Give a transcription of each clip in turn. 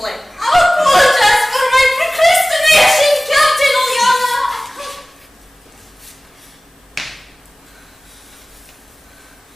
immediately. I apologize for my procrastination, Captain Ulyana.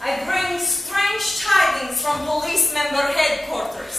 I bring strange tidings from police member headquarters.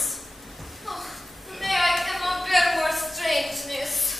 Oh, may I cannot bear more strangeness.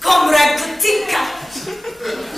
Comrade Katinka,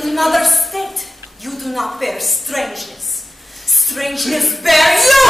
in another state, you do not bear strangeness. Strangeness bear you!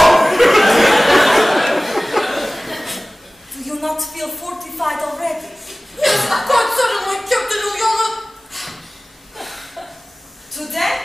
do you not fortified already? Yes, quite certainly, Captain Ulyana. Today,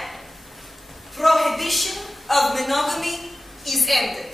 prohibition of monogamy is ended.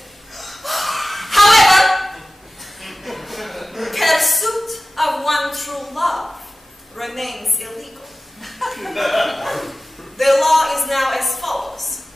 However, pursuit of one true love remains illegal. the law is now as follows.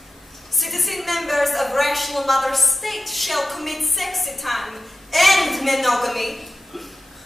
Citizen members of rational mother state shall commit sexy time and monogamy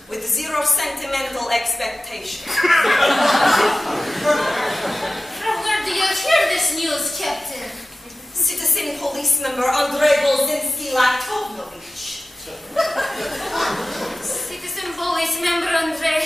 with zero sentimental expectations. From where do you hear this news, Captain? Citizen police member Andrei Bolzinski Latovnovich. Citizen police member Andrei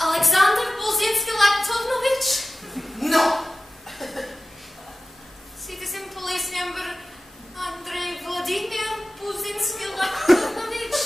Alexander Bolzinski Laktovnovich? No. Citizen police member Andrei Vladimir Bolzinski Laktovnovich?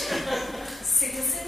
Citizen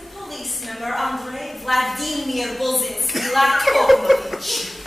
police member Andrei Vladimir Bolzinski Latovnovich.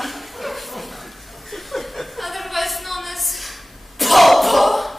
Otherwise known as Popo!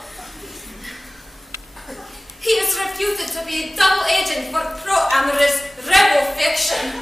He is reputed to be a double agent for pro-amorous rebel fiction.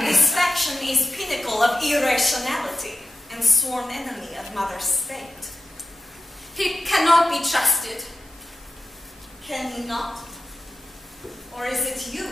This faction is pinnacle of irrationality and sworn enemy of Mother State. He cannot be trusted. Can he not? Or is it you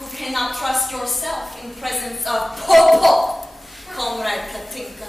who cannot trust yourself in presence of Popo, Comrade Katinka?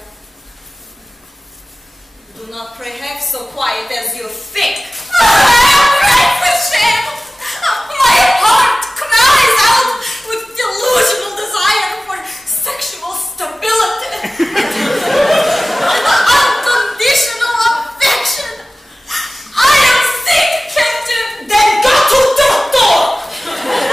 Do not pray half so quiet as you think. My heart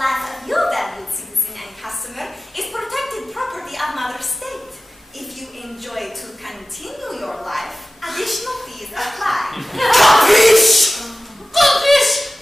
life of your valued citizen and customer is protected property of mother state. If you enjoy to continue your life, additional fees apply. Goldfish! Goldfish!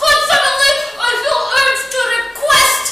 Could someone live? I feel urged to request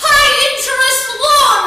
high interest loan!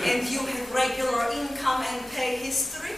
and you have regular income and pay history?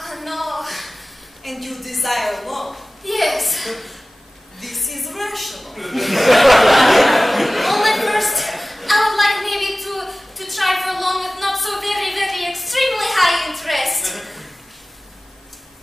Uh, no. And you desire loan? Yes. This is rational. well, at first, I would like maybe to, to try for long with not so very, very extremely high interest.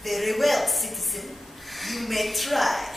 Very well, citizen. You may try.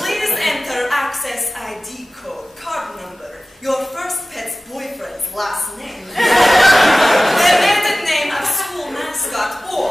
Please enter access ID code, card number, your first pet's boyfriend's last name, the name of school mascot, or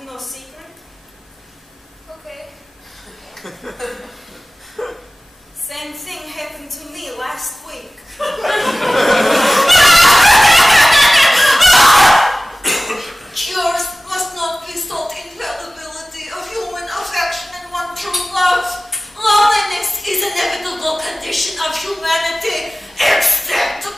ignoci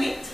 me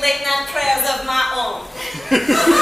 late night prayers of my own.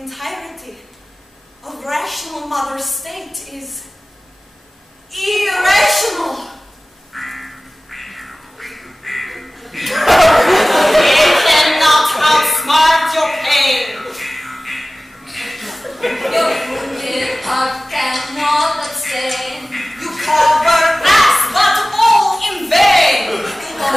entirety of rational mother state is